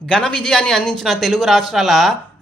ఘన విజయాన్ని అందించిన తెలుగు రాష్ట్రాల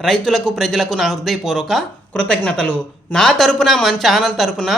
రైతులకు ప్రజలకు నా హృదయపూర్వక కృతజ్ఞతలు. నా తరపున మన ఛానల్ తరపున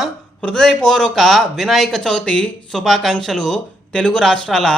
హృదయపూర్వక వినాయక చవితి శుభాకాంక్షలు తెలుగు రాష్ట్రాల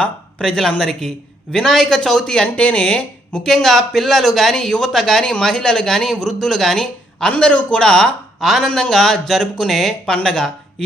ప్రజలందరికీ. వినాయక చవితి అంటేనే ముఖ్యంగా పిల్లలు కానీ యువత కానీ మహిళలు కానీ వృద్ధులు కానీ అందరూ కూడా ఆనందంగా జరుపుకునే పండగ.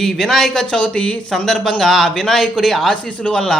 ఈ వినాయక చవితి సందర్భంగా ఆ వినాయకుడి ఆశీస్సుల వల్ల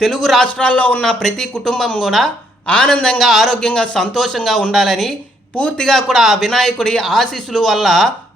తెలుగు రాష్ట్రాల్లో ఉన్న ప్రతి కుటుంబం కూడా ఆనందంగా ఆరోగ్యంగా సంతోషంగా ఉండాలని పూర్తిగా కూడా ఆ వినాయకుడి ఆశీస్సుల వల్ల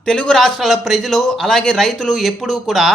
తెలుగు రాష్ట్రాల ప్రజలు అలాగే రైతులు ఎప్పుడూ కూడా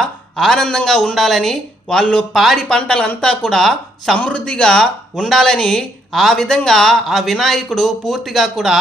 ఆనందంగా ఉండాలని వాళ్ళు పాడి పంటలంతా కూడా సమృద్ధిగా ఉండాలని ఆ విధంగా ఆ వినాయకుడు పూర్తిగా కూడా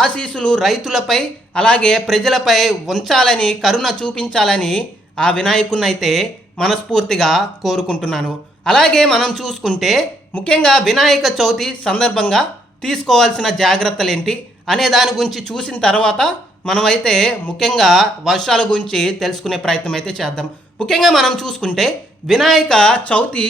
ఆశీస్సులు రైతులపై అలాగే ప్రజలపై ఉంచాలని కరుణ చూపించాలని ఆ వినాయకుడిని అయితే మనస్ఫూర్తిగా కోరుకుంటున్నాను. అలాగే మనం చూసుకుంటే ముఖ్యంగా వినాయక చవితి సందర్భంగా తీసుకోవాల్సిన జాగ్రత్తలు ఏంటి అనే దాని గురించి చూసిన తర్వాత మనమైతే ముఖ్యంగా వర్షాల గురించి తెలుసుకునే ప్రయత్నం అయితే చేద్దాం. ముఖ్యంగా మనం చూసుకుంటే వినాయక చవితి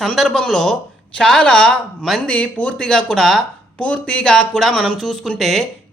సందర్భంలో చాలా మంది పూర్తిగా కూడా పూర్తిగా కూడా మనం చూసుకుంటే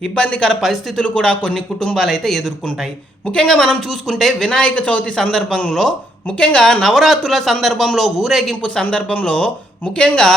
ఇబ్బందికర పరిస్థితులు కూడా కొన్ని కుటుంబాలు అయితే ఎదుర్కొంటాయి. ముఖ్యంగా మనం చూసుకుంటే వినాయక చవితి సందర్భంలో ముఖ్యంగా నవరాత్రుల సందర్భంలో ఊరేగింపు సందర్భంలో ముఖ్యంగా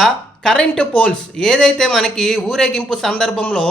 కరెంటు పోల్స్ ఏదైతే మనకి ఊరేగింపు సందర్భంలో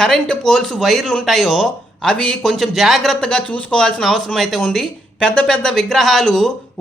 కరెంటు పోల్స్ వైర్లు ఉంటాయో అవి కొంచెం జాగ్రత్తగా చూసుకోవాల్సిన అవసరం అయితే ఉంది. పెద్ద పెద్ద విగ్రహాలు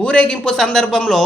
ఊరేగింపు సందర్భంలో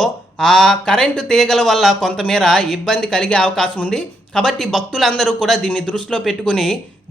ఆ కరెంటు తీగల వల్ల కొంతమేర ఇబ్బంది కలిగే అవకాశం ఉంది. కాబట్టి భక్తులందరూ కూడా దీన్ని దృష్టిలో పెట్టుకుని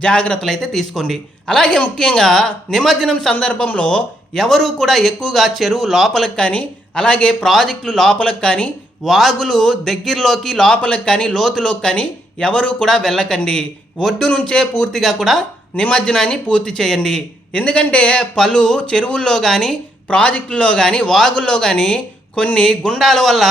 జాగ్రత్తలు అయితే తీసుకోండి. అలాగే ముఖ్యంగా నిమజ్జనం సందర్భంలో ఎవరు కూడా ఎక్కువగా చెరువు లోపలకు కానీ అలాగే ప్రాజెక్టులు లోపలకు కానీ వాగులు దగ్గరలోకి లోపలకు కానీ లోతులోకి కానీ ఎవరు కూడా వెళ్ళకండి. ఒడ్డు నుంచే పూర్తిగా కూడా నిమజ్జనాన్ని పూర్తి చేయండి. ఎందుకంటే పలు చెరువుల్లో కానీ ప్రాజెక్టుల్లో కానీ వాగుల్లో కానీ కొన్ని గుండాల వల్ల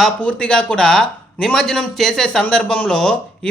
పూర్తిగా కూడా నిమజ్జనం చేసే సందర్భంలో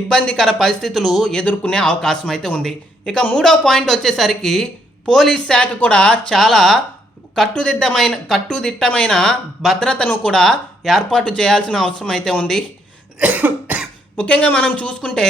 ఇబ్బందికర పరిస్థితులు ఎదుర్కొనే అవకాశం అయితే ఉంది. ఇక మూడో పాయింట్ వచ్చేసరికి పోలీస్ శాఖ కూడా చాలా కట్టుదిట్టమైన కట్టుదిట్టమైన భద్రతను కూడా ఏర్పాటు చేయాల్సిన అవసరం అయితే ఉంది. ముఖ్యంగా మనం చూసుకుంటే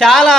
చాలా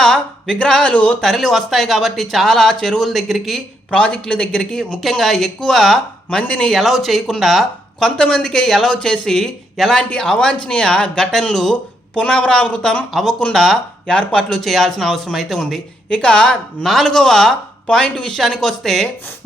విగ్రహాలు తరలి వస్తాయి కాబట్టి చాలా చెరువుల దగ్గరికి ప్రాజెక్టుల దగ్గరికి ముఖ్యంగా ఎక్కువ మందిని ఎలవ్ చేయకుండా కొంతమందికి ఎలవ్ చేసి ఎలాంటి అవాంఛనీయ ఘటనలు పునరావృతం అవ్వకుండా ఏర్పాట్లు చేయాల్సిన అవసరం అయితే ఉంది. ఇక నాలుగవ పాయింట్ విషయానికి వస్తే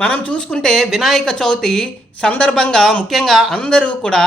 మనం చూసుకుంటే వినాయక చవితి సందర్భంగా ముఖ్యంగా అందరూ కూడా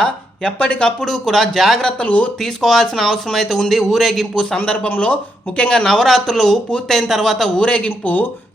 ఎప్పటికప్పుడు కూడా జాగ్రత్తలు తీసుకోవాల్సిన అవసరం అయితే ఉంది. ఊరేగింపు సందర్భంలో ముఖ్యంగా నవరాత్రులు పూర్తయిన తర్వాత ఊరేగింపు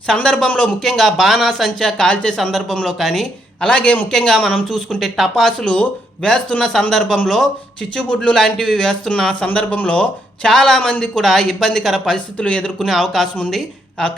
సందర్భంలో ముఖ్యంగా బాణాసంచ కాల్చే సందర్భంలో కానీ అలాగే ముఖ్యంగా మనం చూసుకుంటే టపాసులు వేస్తున్న సందర్భంలో చిచ్చుబుడ్లు లాంటివి వేస్తున్న సందర్భంలో చాలామంది కూడా ఇబ్బందికర పరిస్థితులు ఎదుర్కొనే అవకాశం ఉంది.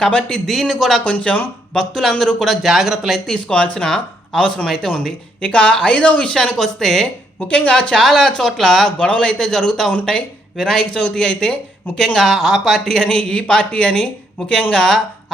కాబట్టి దీన్ని కూడా కొంచెం భక్తులందరూ కూడా జాగ్రత్తలు అయితే తీసుకోవాల్సిన అవసరం అయితే ఉంది. ఇక ఐదవ విషయానికి వస్తే ముఖ్యంగా చాలా చోట్ల గొడవలు అయితే జరుగుతూ ఉంటాయి. వినాయక చవితి అయితే ముఖ్యంగా ఆ పార్టీ అని ఈ పార్టీ అని ముఖ్యంగా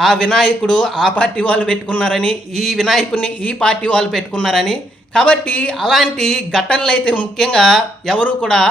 ఆ వినాయకుడు ఆ పార్టీ వాళ్ళు పెట్టుకున్నారని ఈ వినాయకుడిని ఈ పార్టీ వాళ్ళు పెట్టుకున్నారని. కాబట్టి అలాంటి ఘటనలు అయితే ముఖ్యంగా ఎవరు కూడా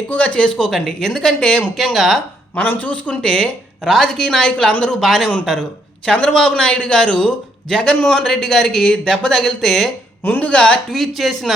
ఎక్కువగా చేసుకోకండి. ఎందుకంటే ముఖ్యంగా మనం చూసుకుంటే రాజకీయ నాయకులు అందరూ బాగానే ఉంటారు. చంద్రబాబు నాయుడు గారు జగన్మోహన్ రెడ్డి గారికి దెబ్బ తగిలితే ముందుగా ట్వీట్ చేసిన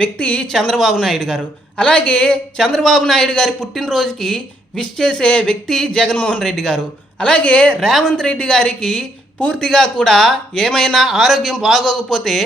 వ్యక్తి చంద్రబాబు నాయుడు గారు. అలాగే చంద్రబాబు నాయుడు గారి పుట్టినరోజుకి విష్ చేసే వ్యక్తి జగన్మోహన్ రెడ్డి గారు. అలాగే రేవంత్ రెడ్డి గారికి పూర్తిగా కూడా ఏమైనా ఆరోగ్యం బాగోకపోతే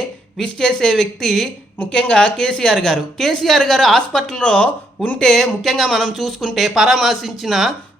విష్ చేసే వ్యక్తి ముఖ్యంగా కేసీఆర్ గారు. కేసీఆర్ గారు హాస్పిటల్లో ఉంటే ముఖ్యంగా మనం చూసుకుంటే పరామర్శించిన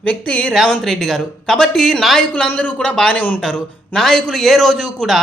వ్యక్తి రేవంత్ రెడ్డి గారు. కాబట్టి నాయకులందరూ కూడా బాగానే ఉంటారు. నాయకులు ఏ రోజు కూడా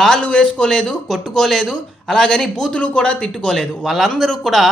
రాళ్ళు వేసుకోలేదు కొట్టుకోలేదు అలాగని బూతులు కూడా తిట్టుకోలేదు. వాళ్ళందరూ కూడా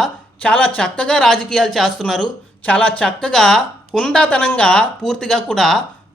చాలా చక్కగా రాజకీయాలు చేస్తున్నారు. చాలా చక్కగా హుందాతనంగా పూర్తిగా కూడా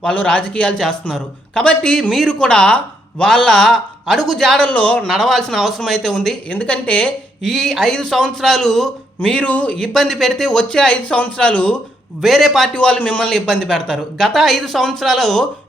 వాళ్ళు రాజకీయాలు చేస్తున్నారు. కాబట్టి మీరు కూడా వాళ్ళ అడుగు జాడల్లో నడవాల్సిన అవసరం అయితే ఉంది. ఎందుకంటే ఈ ఐదు సంవత్సరాలు మీరు ఇబ్బంది పెడితే వచ్చే ఐదు సంవత్సరాలు వేరే పార్టీ వాళ్ళు మిమ్మల్ని ఇబ్బంది పెడతారు. గత ఐదు సంవత్సరాలు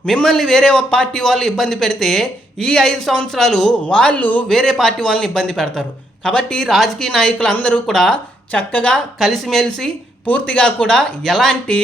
మిమ్మల్ని వేరే పార్టీ వాళ్ళు ఇబ్బంది పెడితే ఈ ఐదు సంవత్సరాలు వాళ్ళు వేరే పార్టీ వాళ్ళని ఇబ్బంది పెడతారు. కాబట్టి రాజకీయ నాయకులు అందరూ కూడా చక్కగా కలిసిమెలిసి పూర్తిగా కూడా ఎలాంటి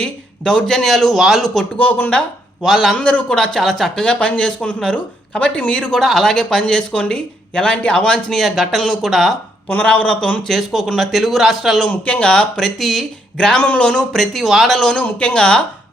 దౌర్జన్యాలు వాళ్ళు కొట్టుకోకుండా వాళ్ళందరూ కూడా చాలా చక్కగా పని చేసుకుంటున్నారు. కాబట్టి మీరు కూడా అలాగే పని చేసుకోండి. ఎలాంటి అవాంఛనీయ ఘటనలు కూడా పునరావృతం చేసుకోకుండా తెలుగు రాష్ట్రాల్లో ముఖ్యంగా ప్రతి గ్రామంలోనూ ప్రతి వాడలోనూ ముఖ్యంగా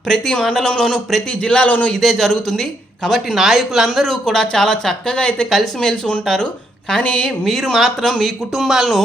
ప్రతి మండలంలోనూ ప్రతి జిల్లాలోనూ ఇదే జరుగుతుంది. కాబట్టి నాయకులందరూ కూడా చాలా చక్కగా అయితే కలిసిమెలిసి ఉంటారు. కానీ మీరు మాత్రం మీ కుటుంబాలను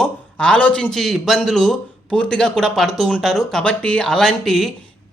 ఆలోచించి ఇబ్బందులు పూర్తిగా కూడా పడుతూ ఉంటారు. కాబట్టి అలాంటి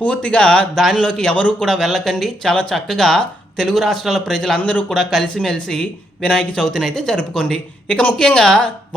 పూర్తిగా దానిలోకి ఎవరు కూడా వెళ్ళకండి. చాలా చక్కగా తెలుగు రాష్ట్రాల ప్రజలందరూ కూడా కలిసిమెలిసి వినాయక చవితిని అయితే జరుపుకోండి. ఇక ముఖ్యంగా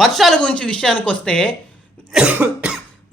వర్షాల గురించి విషయానికి వస్తే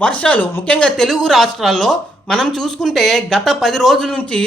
వర్షాలు ముఖ్యంగా తెలుగు రాష్ట్రాల్లో మనం చూసుకుంటే గత పది రోజుల నుంచి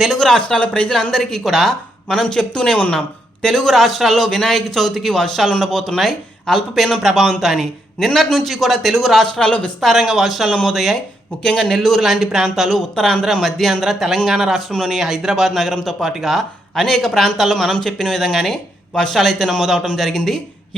తెలుగు రాష్ట్రాల ప్రజలందరికీ కూడా మనం చెప్తూనే ఉన్నాం. తెలుగు రాష్ట్రాల్లో వినాయక చవితికి వర్షాలు ఉండబోతున్నాయి. అల్పపీడనం ప్రభావంతో అని నిన్నటి నుంచి కూడా తెలుగు రాష్ట్రాల్లో విస్తారంగా వర్షాలు నమోదయ్యాయి. ముఖ్యంగా నెల్లూరు లాంటి ప్రాంతాలు ఉత్తరాంధ్ర మధ్యాంధ్ర తెలంగాణ రాష్ట్రంలోని హైదరాబాద్ నగరంతో పాటుగా అనేక ప్రాంతాల్లో మనం చెప్పిన విధంగానే వర్షాలు అయితే నమోదవటం జరిగింది.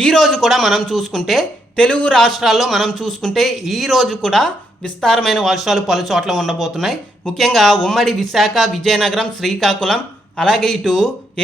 ఈరోజు కూడా మనం చూసుకుంటే తెలుగు రాష్ట్రాల్లో మనం చూసుకుంటే ఈరోజు కూడా విస్తారమైన వర్షాలు పలు చోట్ల ఉండబోతున్నాయి. ముఖ్యంగా ఉమ్మడి విశాఖ విజయనగరం శ్రీకాకుళం అలాగే ఇటు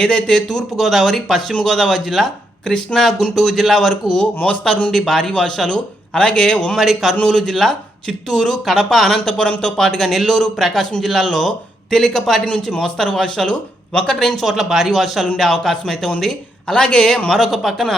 ఏదైతే తూర్పుగోదావరి పశ్చిమ గోదావరి జిల్లా కృష్ణా గుంటూరు జిల్లా వరకు మోస్తారు నుండి భారీ వర్షాలు అలాగే ఉమ్మడి కర్నూలు జిల్లా చిత్తూరు కడప అనంతపురంతో పాటుగా నెల్లూరు ప్రకాశం జిల్లాల్లో తేలికపాటి నుంచి మోస్తరు వర్షాలు ఒకటి రెండు చోట్ల భారీ వర్షాలు ఉండే అవకాశం అయితే ఉంది. అలాగే మరొక పక్కన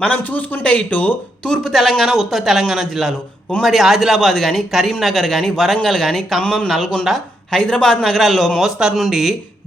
మనం చూసుకుంటే ఇటు తూర్పు తెలంగాణ ఉత్తర తెలంగాణ జిల్లాలు. ఉమ్మడి ఆదిలాబాద్ కానీ కరీంనగర్ కానీ వరంగల్ కానీ ఖమ్మం నల్గొండ హైదరాబాద్ నగరాల్లో మోస్తారు నుండి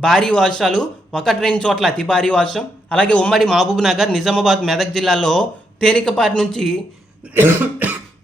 భారీ వర్షాలు ఒకటి రెండు చోట్ల అతి భారీ వర్షం. అలాగే ఉమ్మడి మహబూబ్ నగర్ నిజామాబాద్ మెదక్ జిల్లాలో తేలికపాటి నుంచి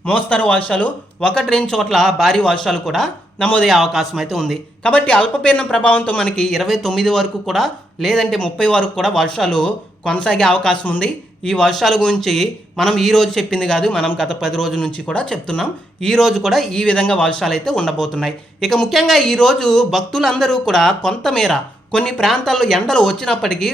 మోస్తరు వర్షాలు ఒకటి రెండు చోట్ల భారీ వర్షాలు కూడా నమోదయ్యే అవకాశం అయితే ఉంది. కాబట్టి అల్పపీడన ప్రభావంతో మనకి ఇరవై తొమ్మిది వరకు కూడా లేదంటే ముప్పై వరకు కూడా వర్షాలు కొనసాగే అవకాశం ఉంది. ఈ వర్షాల గురించి మనం ఈ రోజు చెప్పింది కాదు మనం గత పది రోజుల నుంచి కూడా చెప్తున్నాం. ఈ రోజు కూడా ఈ విధంగా వర్షాలు అయితే ఉండబోతున్నాయి. ఇక ముఖ్యంగా ఈ రోజు భక్తులందరూ కూడా కొంతమేర కొన్ని ప్రాంతాల్లో ఎండలు వచ్చినప్పటికీ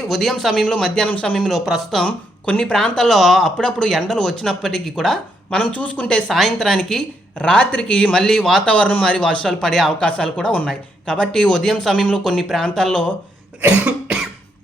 ఉదయం సమయంలో మధ్యాహ్నం సమయంలో ప్రస్తుతం కొన్ని ప్రాంతాల్లో అప్పుడప్పుడు ఎండలు వచ్చినప్పటికీ కూడా మనం చూసుకుంటే సాయంత్రానికి రాత్రికి మళ్ళీ వాతావరణం మారి వర్షాలు పడే అవకాశాలు కూడా ఉన్నాయి. కాబట్టి ఉదయం సమయంలో కొన్ని ప్రాంతాల్లో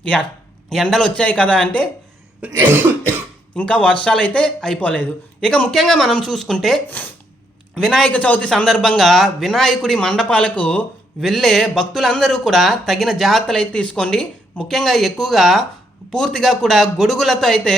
ఎ- ఎండలు వచ్చాయి కదా అంటే ఇంకా వర్షాలు అయితే అయిపోలేదు. ఇక ముఖ్యంగా మనం చూసుకుంటే వినాయక చవితి సందర్భంగా వినాయకుడి మండపాలకు వెళ్ళే భక్తులందరూ కూడా తగిన జాగ్రత్తలు అయితే తీసుకోండి. ముఖ్యంగా ఎక్కువగా పూర్తిగా కూడా గొడుగులతో అయితే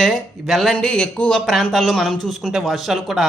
వెళ్ళండి. ఎక్కువ ప్రాంతాల్లో మనం చూసుకుంటే వర్షాలు కూడా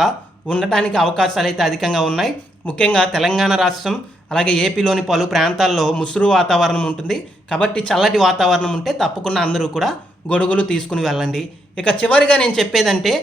ఉండటానికి అవకాశాలు అయితే అధికంగా ఉన్నాయి. ముఖ్యంగా తెలంగాణ రాష్ట్రం అలాగే ఏపీలోని పలు ప్రాంతాల్లో ముసురు వాతావరణం ఉంటుంది. కాబట్టి చల్లటి వాతావరణం ఉంటే తప్పకుండా అందరూ కూడా గొడుగులు తీసుకుని వెళ్ళండి. ఇక చివరిగా నేను చెప్పేదంటే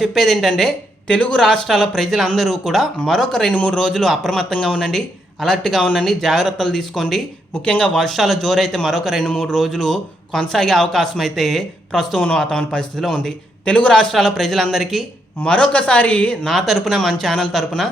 చెప్పేది ఏంటంటే తెలుగు రాష్ట్రాల ప్రజలందరూ కూడా మరొక రెండు మూడు రోజులు అప్రమత్తంగా ఉండండి అలర్ట్గా ఉండండి జాగ్రత్తలు తీసుకోండి. ముఖ్యంగా వర్షాల జోరైతే మరొక రెండు మూడు రోజులు కొనసాగే అవకాశం అయితే ప్రస్తుతం ఉన్న వాతావరణ పరిస్థితిలో ఉంది. తెలుగు రాష్ట్రాల ప్రజలందరికీ మరొకసారి నా తరపున మన ఛానల్ తరపున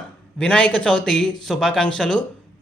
వినాయక చవితి శుభాకాంక్షలు.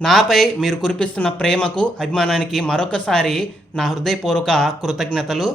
నాపై మీరు కురిపిస్తున్న ప్రేమకు అభిమానానికి మరొకసారి నా హృదయపూర్వక కృతజ్ఞతలు.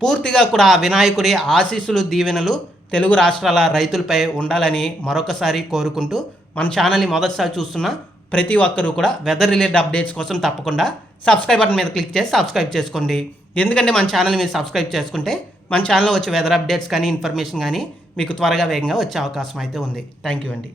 పూర్తిగా కూడా ఆ వినాయకుడి ఆశీస్సులు దీవెనలు తెలుగు రాష్ట్రాల రైతులపై ఉండాలని మరొకసారి కోరుకుంటూ మన ఛానల్ని మొదటిసారి చూస్తున్న ప్రతి ఒక్కరూ కూడా వెదర్ రిలేటెడ్ అప్డేట్స్ కోసం తప్పకుండా సబ్స్క్రైబ్ బటన్ మీద క్లిక్ చేసి సబ్స్క్రైబ్ చేసుకోండి. ఎందుకంటే మన ఛానల్ మీరు సబ్స్క్రైబ్ చేసుకుంటే మన ఛానల్లో వచ్చే వెదర్ అప్డేట్స్ కానీ ఇన్ఫర్మేషన్ కానీ మీకు త్వరగా వేగంగా వచ్చే అవకాశం అయితే ఉంది. థ్యాంక్ యూ అండి.